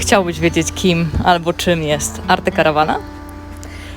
Chciałbyś wiedzieć kim albo czym jest Arte Karawana?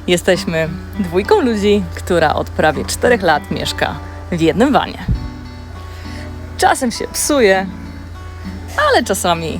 Jesteśmy dwójką ludzi, która od prawie 4 lat mieszka w jednym wanie. Czasem się psuje, ale czasami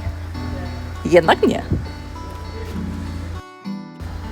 jednak nie.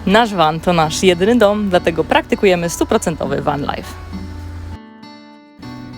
Nasz van to nasz jedyny dom, dlatego praktykujemy stuprocentowy van life.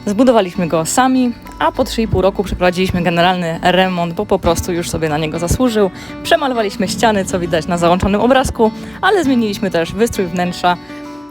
Zbudowaliśmy go sami, a po 3,5 roku przeprowadziliśmy generalny remont, bo po prostu już sobie na niego zasłużył. Przemalowaliśmy ściany, co widać na załączonym obrazku, ale zmieniliśmy też wystrój wnętrza,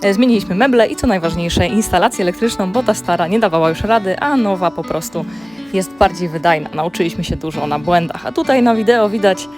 e, zmieniliśmy meble i co najważniejsze, instalację elektryczną, bo ta stara nie dawała już rady, a nowa po prostu jest bardziej wydajna. Nauczyliśmy się dużo na błędach, a tutaj na wideo widać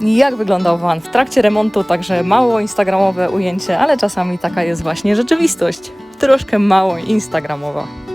jak wyglądał van w trakcie remontu, także mało instagramowe ujęcie, ale czasami taka jest właśnie rzeczywistość. Troszkę mało instagramowa.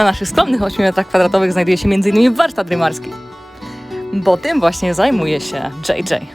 Na naszych skromnych 8 metrach kwadratowych znajduje się m.in. warsztat rymarski, bo tym właśnie zajmuje się JJ.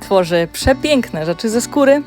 Tworzy przepiękne rzeczy ze skóry,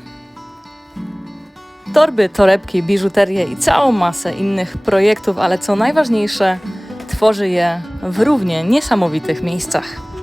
torby, torebki, biżuterię i całą masę innych projektów, ale co najważniejsze, tworzy je w równie niesamowitych miejscach.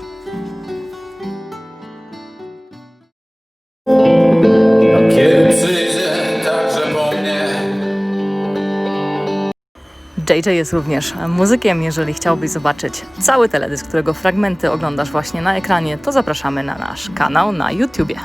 JJ jest również muzykiem. Jeżeli chciałbyś zobaczyć cały teledysk, którego fragmenty oglądasz właśnie na ekranie, to zapraszamy na nasz kanał na YouTubie.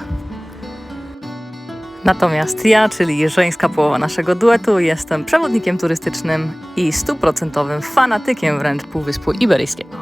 Natomiast ja, czyli żeńska połowa naszego duetu, jestem przewodnikiem turystycznym i stuprocentowym fanatykiem wręcz Półwyspu Iberyjskiego.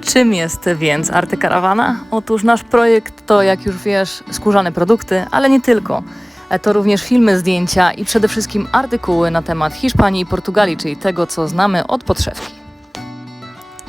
Czym jest więc Arte Karawana? Otóż nasz projekt to, jak już wiesz, skórzane produkty, ale nie tylko. E, To również filmy, zdjęcia i przede wszystkim artykuły na temat Hiszpanii i Portugalii, czyli tego, co znamy od podszewki.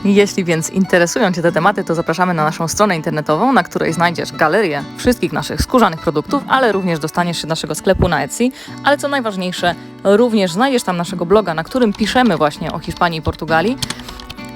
Jeśli więc interesują Cię te tematy, to zapraszamy na naszą stronę internetową, na której znajdziesz galerię wszystkich naszych skórzanych produktów, ale również dostaniesz się do naszego sklepu na Etsy. Ale co najważniejsze, również znajdziesz tam naszego bloga, na którym piszemy właśnie o Hiszpanii i Portugalii.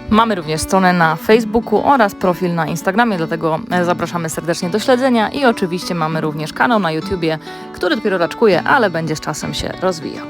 Mamy również stronę na Facebooku oraz profil na Instagramie, dlatego e, zapraszamy serdecznie do śledzenia i oczywiście mamy również kanał na YouTubie, który dopiero raczkuje, ale będzie z czasem się rozwijał.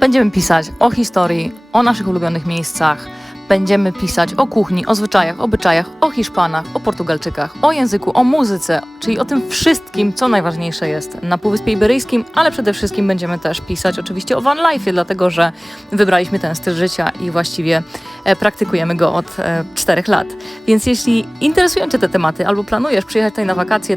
Będziemy pisać o historii, o naszych ulubionych miejscach, będziemy pisać o kuchni, o zwyczajach, obyczajach, o Hiszpanach, o Portugalczykach, o języku, o muzyce, czyli o tym wszystkim, co najważniejsze jest na Półwyspie Iberyjskim, ale przede wszystkim będziemy też pisać oczywiście o van life, dlatego że wybraliśmy ten styl życia i właściwie e, praktykujemy go od e, 4 lat. Więc jeśli interesują Cię te tematy albo planujesz przyjechać tutaj na wakacje,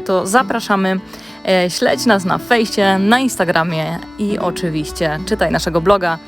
to zapraszamy. E, śledź nas na fejsie, na Instagramie i oczywiście czytaj naszego bloga.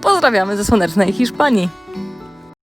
Pozdrawiamy ze słonecznej Hiszpanii.